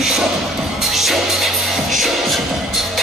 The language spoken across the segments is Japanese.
shut up shut. up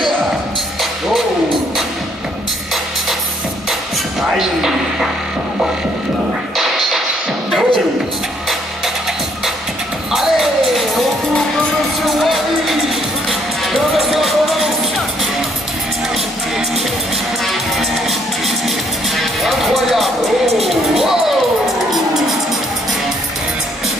Yeah.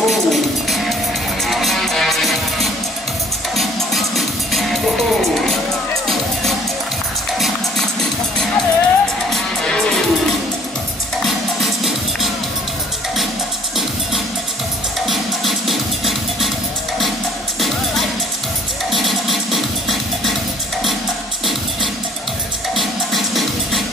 move.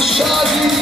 chave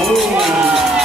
Oh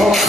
Oh.